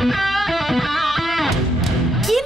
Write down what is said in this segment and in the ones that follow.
¿Quién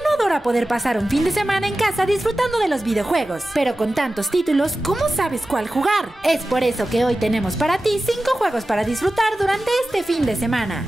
no adora poder pasar un fin de semana en casa disfrutando de los videojuegos? Pero con tantos títulos, ¿cómo sabes cuál jugar? Es por eso que hoy tenemos para ti 5 juegos para disfrutar durante este fin de semana.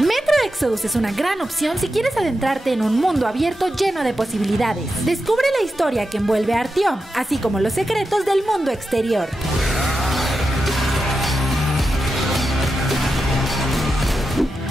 Metro Exodus es una gran opción si quieres adentrarte en un mundo abierto lleno de posibilidades. Descubre la historia que envuelve a Artyom, así como los secretos del mundo exterior.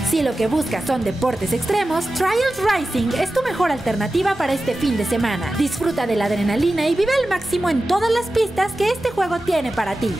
Si lo que buscas son deportes extremos, Trials Rising es tu mejor alternativa para este fin de semana. Disfruta de la adrenalina y vive al máximo en todas las pistas que este juego tiene para ti.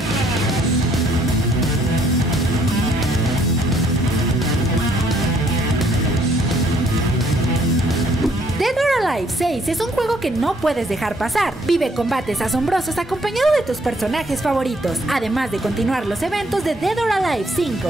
Dead or Alive 6 es un juego que no puedes dejar pasar. Vive combates asombrosos acompañado de tus personajes favoritos, además de continuar los eventos de Dead or Alive 5.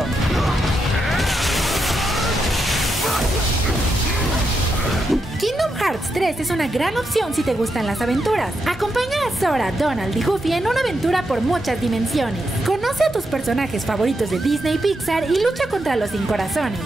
Kingdom Hearts 3 es una gran opción si te gustan las aventuras. Acompaña a Sora, Donald y Goofy en una aventura por muchas dimensiones. Conoce a tus personajes favoritos de Disney y Pixar y lucha contra los sin corazones.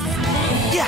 Yeah.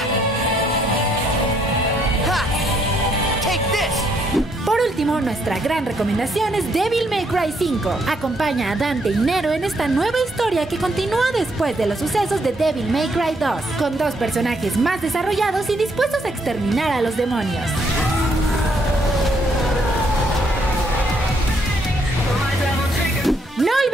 Por último, nuestra gran recomendación es Devil May Cry 5. Acompaña a Dante y Nero en esta nueva historia que continúa después de los sucesos de Devil May Cry 2, con dos personajes más desarrollados y dispuestos a exterminar a los demonios.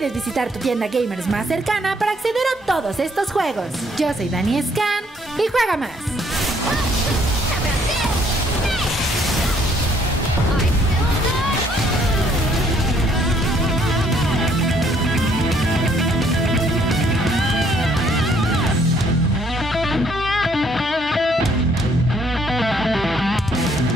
Olvides visitar tu tienda gamers más cercana para acceder a todos estos juegos. Yo soy Dani Scan y juega más.